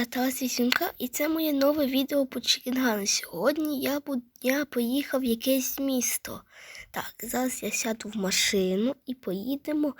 Я Тарас Вісімка, і це моє нове відео по Чікінгану. Сьогодні я, бу- я поїхав в якесь місто. Так, зараз я сяду в машину і поїдемо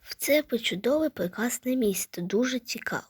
в це чудове прекрасне місто. Дуже цікаве.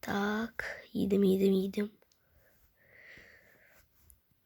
Так, їдемо, їдемо, їдемо.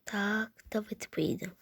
Так, давайте поїдемо.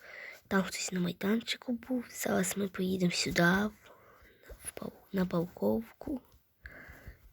Там хтось на майданчику був. Зараз ми поїдемо сюди, на парковку.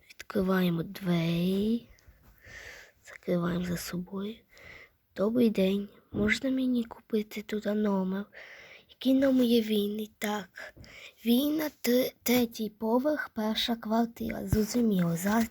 Відкриваємо двері, закриваємо за собою. Добрий день. Можна мені купити тут номер? Який номер є вільний? Так. Вільна, третій поверх, перша квартира. Зрозуміло. Зараз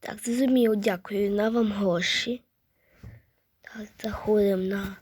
Так, зрозуміло, дякую. На вам гроші. Так, заходимо на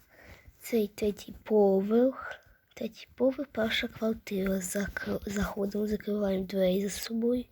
цей третій поверх. Третій поверх, перша квартира. Закр- Заходимо, закриваємо двері за собою.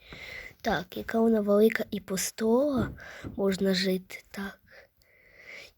Так, яка вона велика і простора, можна жити так.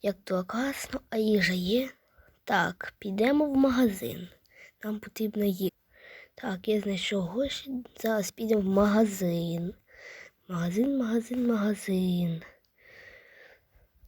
Як то класно, а їжа є. Так, підемо в магазин. Нам потрібно їсти. Так, я знайшов гроші. Зараз підемо в магазин. Магазин, магазин, магазин.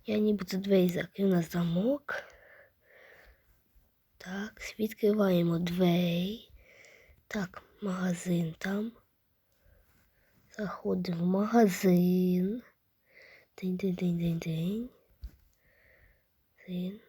Я нібито двері закрив на замок. Так, відкриваємо двері. Так, магазин там. Заходимо в магазин. День, день, день, день, день. День.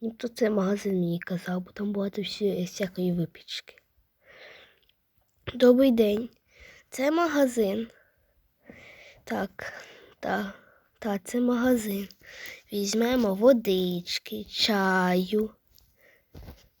Ніхто це магазин мені казав, бо там багато всі- всякої випічки. Добрий день. Це магазин. Так, так, так, це магазин. Візьмемо водички, чаю.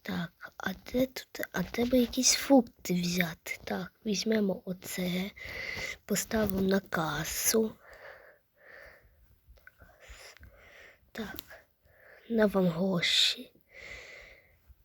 Так, а де тут, а треба якісь фрукти взяти. Так, візьмемо оце, поставимо на касу. Так, на вам гроші.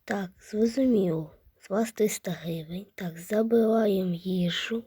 Так, зрозуміло. З вас 300 гривень. Так, забираємо їжу.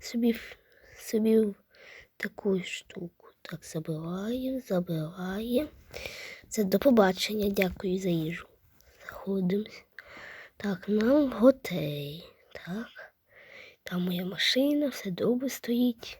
Собі, собі таку штуку. Так, забираємо, забираємо. Це до побачення. Дякую за їжу. Заходимо. Так, нам готель. Так. Там моя машина, все добре стоїть.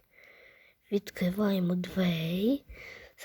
Відкриваємо двері,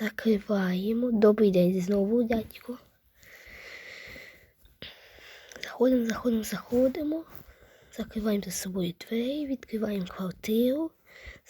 закриваємо. Добрий день знову, дядько. Заходимо, заходимо, заходимо. Закриваємо за собою двері, відкриваємо квартиру.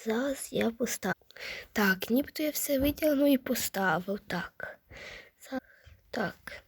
Зараз я поставлю. Так, нібито я все витягнув і поставив. Так. Так.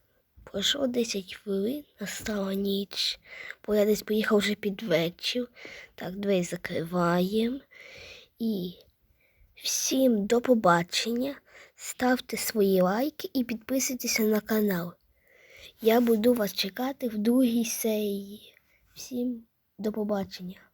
Пройшло 10 хвилин, настала ніч, бо я десь поїхав вже під вечір. Так, двері закриваємо. І всім до побачення. Ставте свої лайки і підписуйтеся на канал. Я буду вас чекати в другій серії. Всім до побачення.